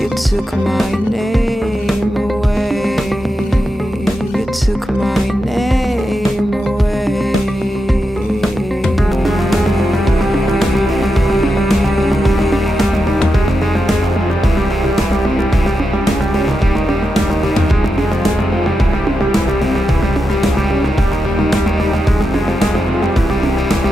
You took my name away. You took my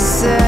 say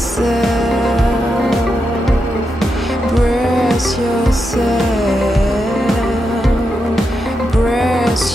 yourself, brace yourself,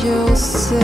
yourself,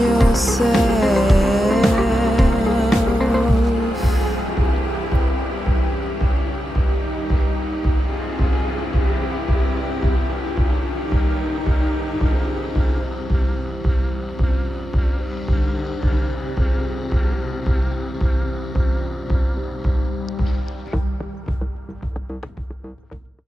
yourself.